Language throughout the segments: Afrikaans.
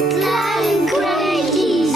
Doobity kwijtjes.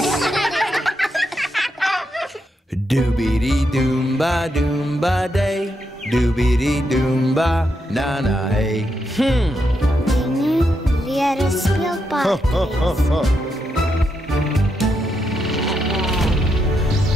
ba doomba doomba day. Doobidi doomba na na hey. Hmm. En nu weer een speelpaard.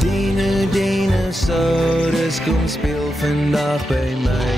Dine, Dine, kom speel vandaag bij mij.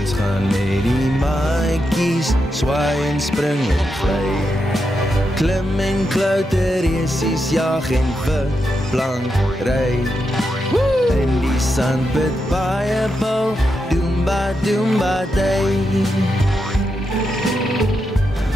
Ons gaan met die maaikies, zwaai en spring en. Klim en klouter, esies jag en verplank ry. In die sandpit baie bou, doomba doomba day.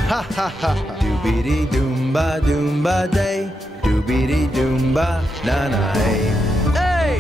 Ha ha ha. Doobie doomba doomba day. Doobie doomba na na hey. Hey!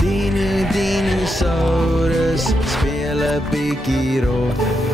Dino dinosaurus speel 'n bietjie rof.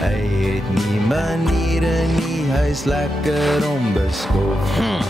Hy het nie maniere nie, hy's lekker onbeskof. Hmm.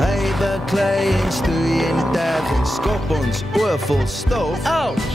Hy beklei en stoei en terg en skop ons oë vol stof. Ouch!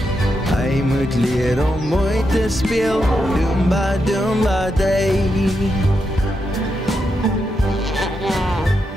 Hy moet leer om mooi te speel. Doomba doomba day.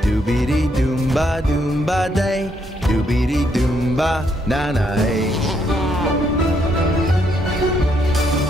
Doobie doomba doomba day. Doobie doomba na na hey.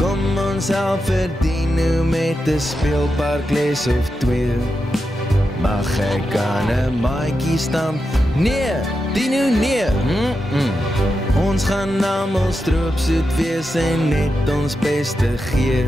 Kom ons help vir Dino met 'n speelparkles of twee. Mag ek aan 'n maatjie stamp? Nee, Dino nee. Mm -mm. Ons gaan almal stroopsoet wees en net ons bes te gee.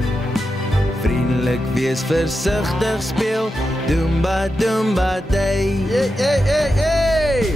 Vriendelik wees, versigtig speel. Doomba doomba day. Hey hey hey hey.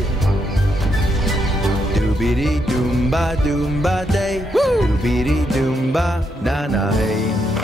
Doobie doomba doomba day. Doobie doomba na na hey.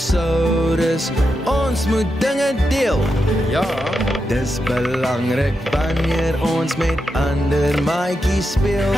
Dinosaurus, ons moet dinge deel. Ja. Dis belangrik wanneer ons met ander maatjies speel.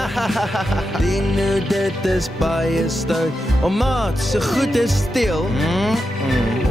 Dino dit is baie stout om maat so goed te steel.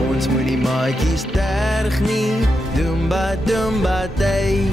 Ons moet die maatjies terg nie. Doomba doomba day.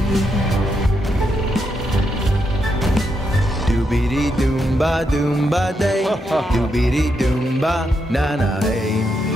Doobie doomba doomba day. Doobie doomba na na hey.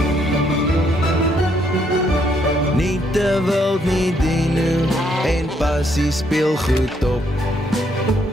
je wilt niet dienen en passie speel goed op.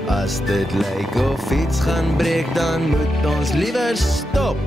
Als dit lijkt of iets gaan breekt, dan moet ons liever stop.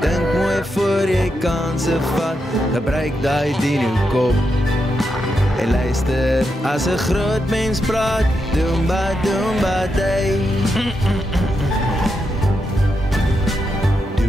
Denk mooi voor je kansen vat, gebruik die nu kop. En luister, als een groot mens praat, doen maar, doe maar, doen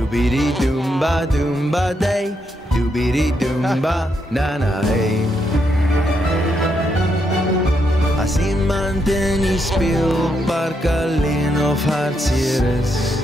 ba doomba doomba day. Doobie doomba na na hey. As iemand in die speelpark alleen of hartseer is,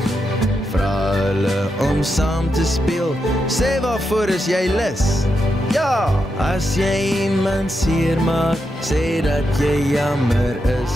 vra hulle om saam te speel. Sê waarvoor is jy lus? Ja, as jy iemand seermaak, sê dat jy jammer is.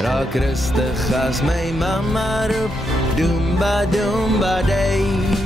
Raak rustig as my mamma roep, doomba doomba day.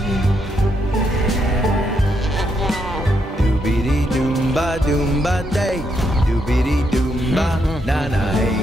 Doobie doomba doomba day. Doobie doomba na na hey.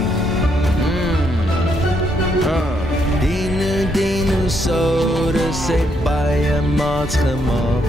Dino dinosaurus het baie maats gemaak.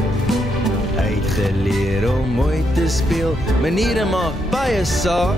Hy het geleer om mooi te speel. Maniere maak baie saak.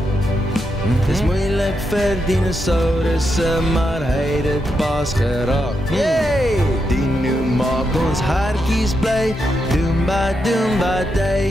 Dis moeilik vir dinosourusse, maar hy het dit pas geraak. Hey! new marbles, hotkeys play, doom by doom by day.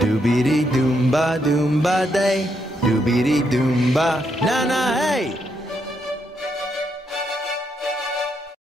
Doobity doom by doom by day, doobity doom by na na hey.